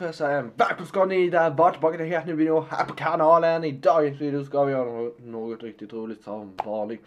morgon för att välkomna ska ni där vara tillbaka till en helt ny video här på kanalen. I dagens video ska vi göra något, något riktigt roligt som vanligt.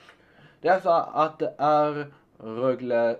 Det är så att det är Rögle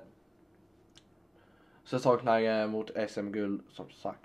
säsongsläge mot SM-guld som sagt.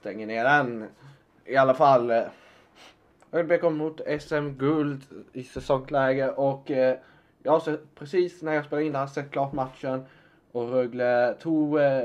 Stänger ner den. I alla fall. Eh, Rögle kommer mot SM-guld i säsongsläge och eh, jag har precis när jag spelade in det här sett klart matchen. Och Rögle tog eh,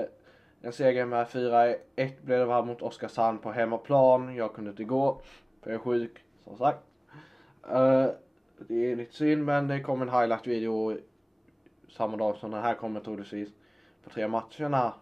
en seger med 4-1 blev det var mot Oskarshamn på hemmaplan. Jag kunde inte gå för jag är sjuk som sagt. Uh, det är lite synd men det kom en highlight video samma dag som den här kommer troligtvis på tre matcherna.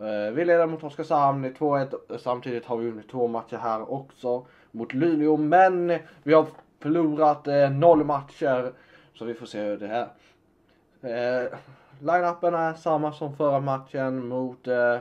Uh, vi leder mot Oskarshamn i 2-1 samtidigt har vi vunnit två matcher här också mot Luleå men vi har förlorat uh, noll matcher så vi får se hur det är. Line-upen är samma som förra matchen mot eh,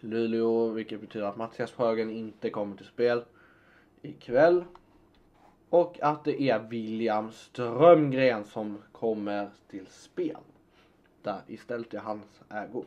Luleå vilket betyder att Mattias Sjögren inte kommer till spel ikväll. Och att det är William Strömgren som kommer till spel. Där istället i hans ägo.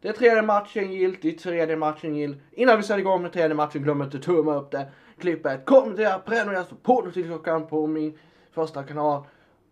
Det är tredje matchen gilt, det är tredje matchen gilt. Innan vi sätter igång med tredje matchen, glöm inte tumma upp det. Klippet, kommentera, prenumerera, stå på notifiklockan på min första kanal.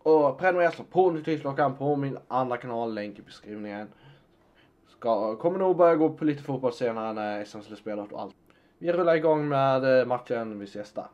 Och prenumerera på notifiklockan på min andra kanal, länk i beskrivningen. Ska, kommer nog börja gå på lite fotboll senare när SM spelat och allt. Vi rullar igång med eh, matchen, vi ses där.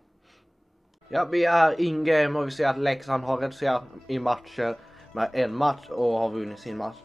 Ja, vi är in-game och vi ser att Leksand har reducerat i matcher med en match och har vunnit sin match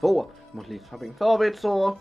1-2 mot Linköping. För övrigt så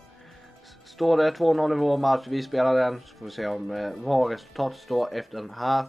står det 2-0 i vår match. Vi spelar den så får vi se om eh, vad resultatet står efter den här.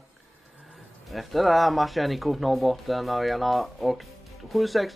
Efter den här matchen i Coop Norrbotten Arena och 7-6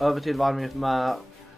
övertid vann vi med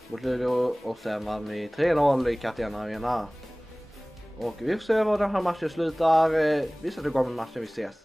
mot Luleå och sen vann vi 3-0 i Katjana Arena. Och vi får se var den här matchen slutar. Eh, vi sätter igång med matchen, vi ses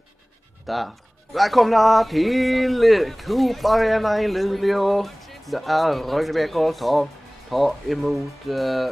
där. Välkomna till Coop Arena i Luleå. Det är Rögle BK ta, tar emot eh,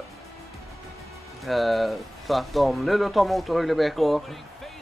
eh, tvärtom. Luleå tar emot Rögle BK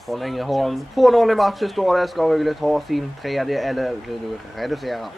från Ängelholm. 2-0 i matchen står det. Ska Rögle ta sin tredje eller reducera?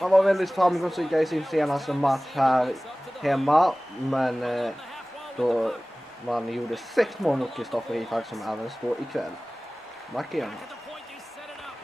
Man var väldigt framgångsrika i sin senaste match här hemma. Men eh, då man gjorde sex mål mot Kristoffer Ifak som även står ikväll. Markera.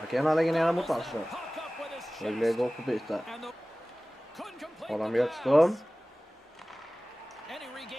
Markera lägger ner den mot Wallström. Rögle går på byte. Adam Björkström.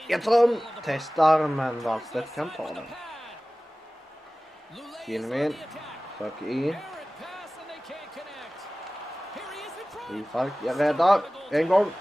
Edström testar men Wallstedt kan ta den. Kinvin söker in. Rifalk, jag räddar. En gång.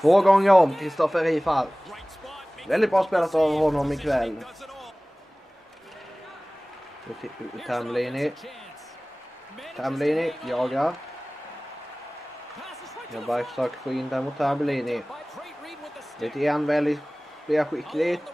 Två gånger om. Kristoffer Rifalk. Väldigt bra spelat av honom ikväll. Tamlini. Tambellini jagar. Jobbar försöker få in den mot Tambellini. Lite igen väldigt skickligt.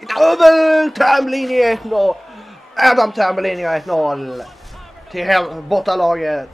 Över Tambellini 1-0. Adam Tambellini 1-0. Till bortalaget.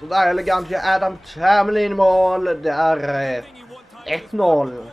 Sådär elegant gör Adam Tamlin mål. Det är eh, 1-0.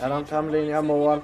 Adam Tamlin gör mål.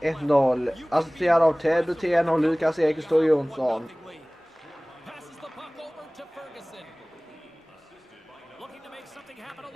1-0. Assisterad av Ted Brithén och Lukas Ekestor Jonsson.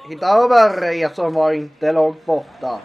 Hitta över Edsson var inte långt borta.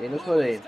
Linus Sjödin.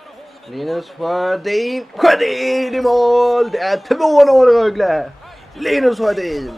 Linus Sjödin. Sjödin i mål! Det är 2-0 Rögle. Linus Sjödin.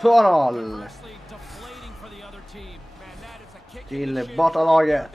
2-0. Till bortalaget.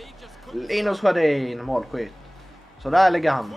Linus Sjödin målskytt. Så där ligger han.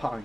Pang.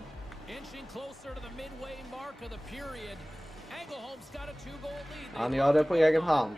Han gör det på egen hand.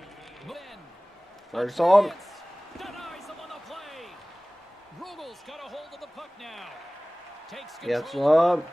Ferguson. Edström.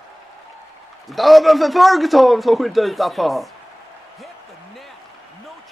Över för Ferguson som skjuter utanför.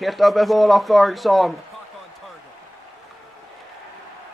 Helt öppen mål av Ferguson.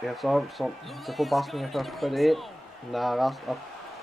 Edström som inte får passningen först för det. Närast att,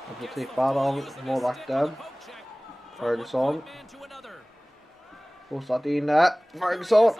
att bli trippad av målvakten. Ferguson. Fortsatt inne. Ferguson.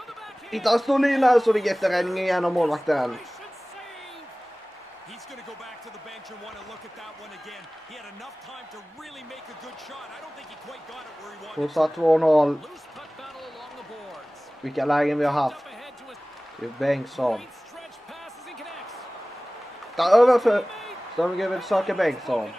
Hittar Stolin här så det är jätteräddning igenom målvakten. He's going to go back to the bench and want to look at that one again. He had enough time to really make a good shot. I don't think he quite got it where he wanted. Fortsatt 2-0. Loose puck battle along the boards. Vilka lägen vi har haft. Det är Bengtsson. Där över för Strömgren vill söka Bengtsson.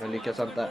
Men lyckas inte. Uh.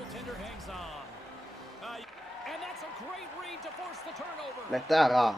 Lätt där.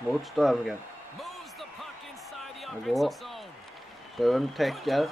Mot Strömgren. Det går. Brun täcker.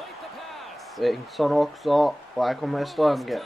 Bengtsson också. Och här kommer Strömgren.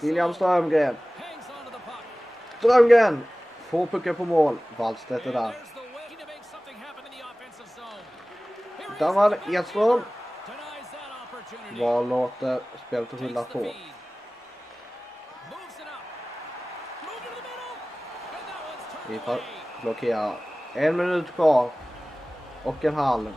William Strömgren. Strömgren! Få puckar på mål. Wallstedt är där. Där var Edström. Vad låter spelet rulla på. Vi blockerar. En minut kvar. Och en halv.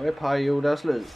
Då är perioden slut.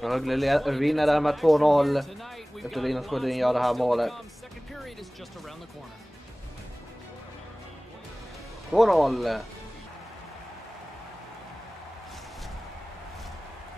Rögle vinner där med 2-0. Efter Linus Sjödin gör det här målet. 2-0.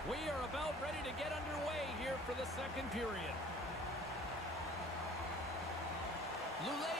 We are about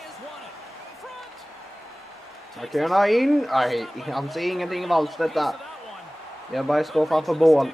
has won it. In front. In. Nej, han ser ingenting i detta där. Edberg står framför mål.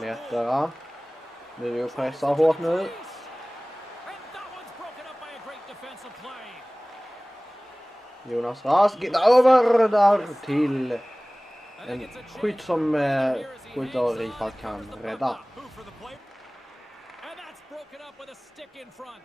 Letar knock the Luleå pressar hårt nu. Jonas Rask över där till en skytt som eh, skjuter och Rifat kan rädda with a stick in front.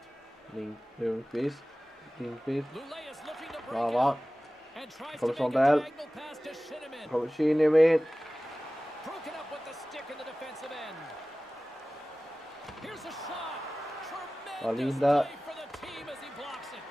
Lin- Lundqvist. Lindqvist. Lule is looking to break Brava. out and tries to Kommer make a Sondell. diagonal pass to Shinnimin. Kommer Kinnimin. Broken up with the stick in the defensive end. Here's a shot. Tremendous Wallinda. play for the team as he blocks it.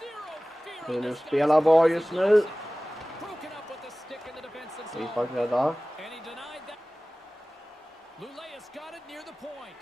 Zero fear on Luleå this guy's spelar bra part as just he nu. blocks it. Broken up with the stick in the defensive zone. Rifat räddar. And he denied that. Luleus got it near the point.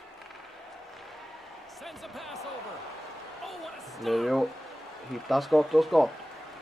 Luleå hittar skott och skott.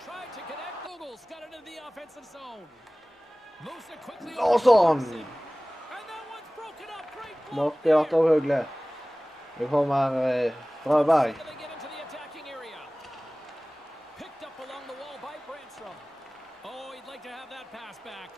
Tried to connect. Googles got it into the offensive zone. Moves it quickly. over to Larsson! Larson. And that one's broken up. Great block Smart spelat av Rögle. Nu kommer eh, Fröberg. They get into the attacking area. Picked up along the wall by Brandstrom. Oh, he'd like to have that pass back.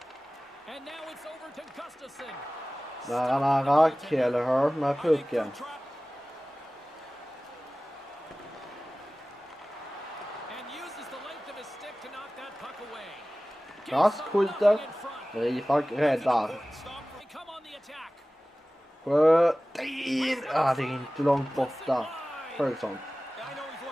And now it's over to Gustafsson. Nära, nära. Kelleher med pucken. And uses the length of his stick to knock that puck away. Rask skjuter. Rifalk räddar. Sköt in! Ah, det är inte långt borta. Ferguson.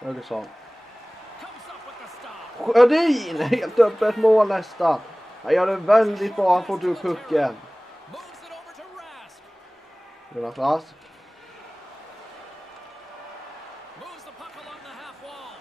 Ferguson. Sjödin! Helt öppet mål nästan. Han gör det väldigt bra. Han får upp pucken. Jonas Rask. Moves the puck along the half wall.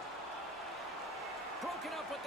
Broken up with the stick in the Ferguson. defensive end. Across the line from center. Ferguson's Ferguson. got it in the offensive zone. Ta över! Ah, Han söker Tambellini. Rugel's got the puck inside the defensive zone. Strömgren. Engelholm's on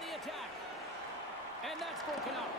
the attack. And that's broken up.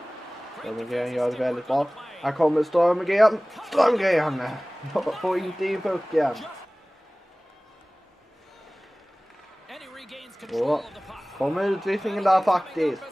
Great Strömgren defensive gör det väldigt bra. Här kommer Strömgren. Strömgren! Jag får inte in pucken. And he regains control Och kommer utvisningen där faktiskt.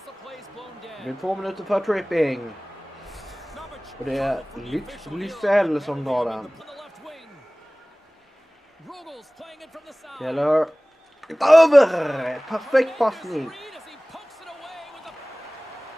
Det blir två minuter för tripping. Och det är Ly- Lysell som drar den. Keller. Över! Perfekt passning.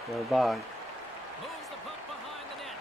Behind the net.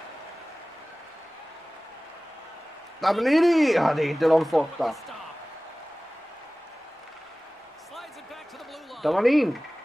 Dabellini! Ja, det är inte långt borta.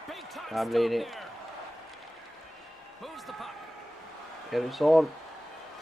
Big time Där stop blir det. Eriksson.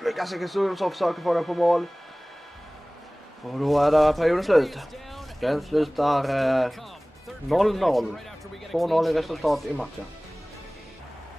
Lukas Ekesundson försöker få den på mål. Och då är det perioden slut. Den slutar eh, 0-0. 2-0 i resultat i matchen.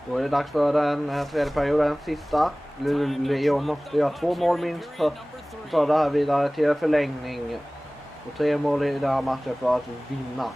Då är det dags för den eh, tredje perioden, sista. Luleå måste göra två mål minst för att ta det här vidare till förlängning. Och tre mål i den här matchen för att vinna.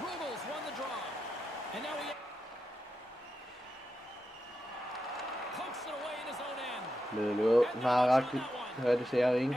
Rubels won the draw. And now he pokes it away in his own end. Luleå nära reducering. And no luck on that pass attempt. Oh, with the puck. Lulea's got control. Luleå now for the försöker och win. försöker. Puck scooped up by Connolly. Pokes it away to keep the pressure on. Great reef Mara reducering.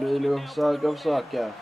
Luleå försöker, försöker.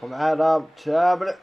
Kom här då,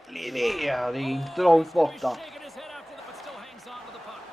Linné. Det är inte långt borta. Rifak tar den after that, but still hangs on to the puck.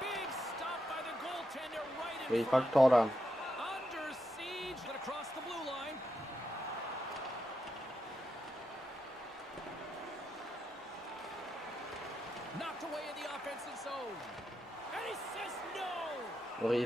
Big stop by the goaltender right in Vi front. får ta den. Under siege and across the blue line. Knocked away in the offensive zone. And he says no. Och Rifalk räddar även det där skottet. Wall. Claude Jonsson. Linus Rödin. Slides the puck over. Linus Rödin. And a great Gästorm. save. Ja, det är inte Lots långt of bumps ifrån. and bruises in the course of the game. This one looks like it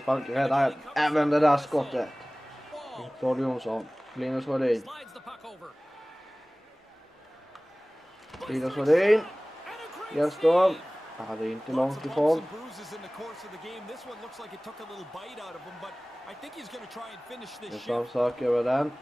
took a little bite out of him, but I think he's going to try and finish this Gästorm shift. söker över den.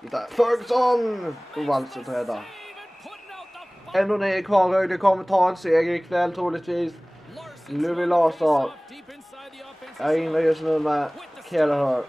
Hittar Ferguson! Och Wallstedt räddar. Save and putting out the puck. Ändå ni kvarhöjd. Det kommer ta en seger ikväll troligtvis. Louis Larsson. Jag är inne just nu med Kelleher.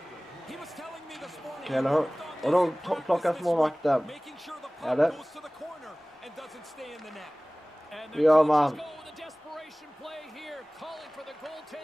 Kelleher. Och då plockar målvakten. Eller? Det gör man.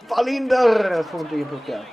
Wallinder får inte in pucken. And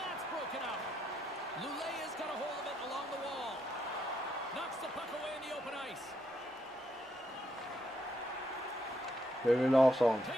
that's broken up. Lulea's got a hold of it along the wall. Knocks the puck away in the open ice. Louis Larsson. Takes the feed in the middle of ice. Chance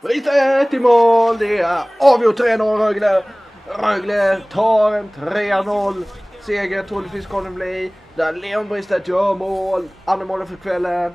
Priset i mål. Det är avgjort 3-0 Rögle. Rögle tar en 3-0 seger troligtvis kommer det bli. Där Leon Bristedt gör mål. Andra målet för kvällen.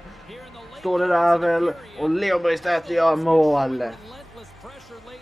Står det där väl. Och Leon Bristedt gör mål.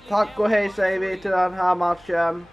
Tack och hej säger vi till den här matchen.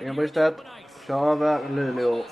Leon Bristedt kör över Luleå.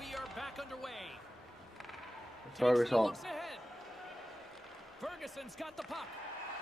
We are back underway. Ferguson. Looks ahead. Ferguson's got the puck.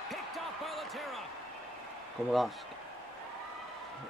Picked off by Laterra. Kommer Rask.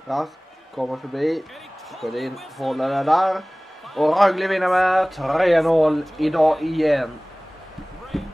Rask kommer förbi. Sjödin håller det där. Och Rögle vinner med 3-0 idag igen.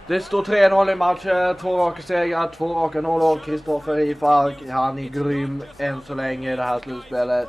Det står 3-0 i matchen. Två raka segrar, två raka nollor. Kristoffer Rifalk, han är grym än så länge i det här slutspelet.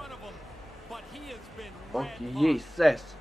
Och gisses.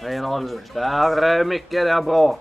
3-0. Där Det är mycket, det är bra.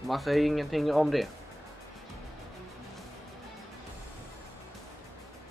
Man säger ingenting om det.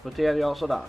Beter jag sådär.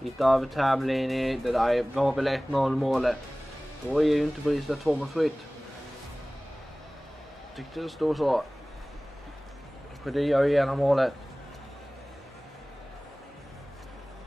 Lite över Tamlini. Det där var väl 1-0 målet. Då är ju inte Bristet tvåmålsskytt. Tyckte det stod så. För det gör ju igenom målet.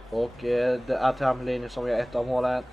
Och eh, det är Tamlini som gör ett av målen.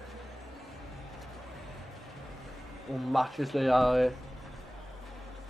Och matchens lirare.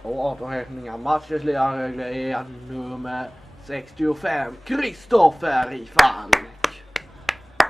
Och 18 räkningar. Matchens lirare är nummer 65. Kristoffer Rifalk.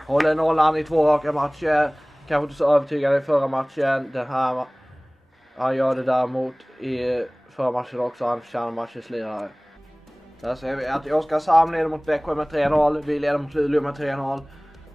Håller nollan i två raka matcher. Kanske inte så övertygande i förra matchen. Den här han gör det däremot i förra matchen också. Han förtjänar matchens lirare. Där ser vi att Oskarshamn leder mot Växjö med 3-0. Vi leder mot Luleå med 3-0.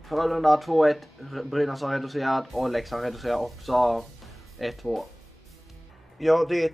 Frölunda 2-1. Brynäs har reducerat och Leksand reducerar också 1-2. Ja, det är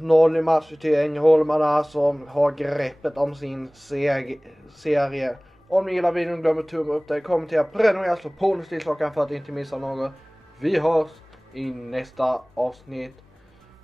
3-0 i matcher till Ängelholmarna som har greppet om sin seg- serie. Om ni gillar videon glöm att tumma upp den, Kommentera, prenumerera, slå på notisklockan för att inte missa något. Vi hörs i nästa avsnitt.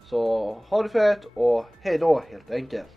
Så ha det fett och hejdå helt enkelt.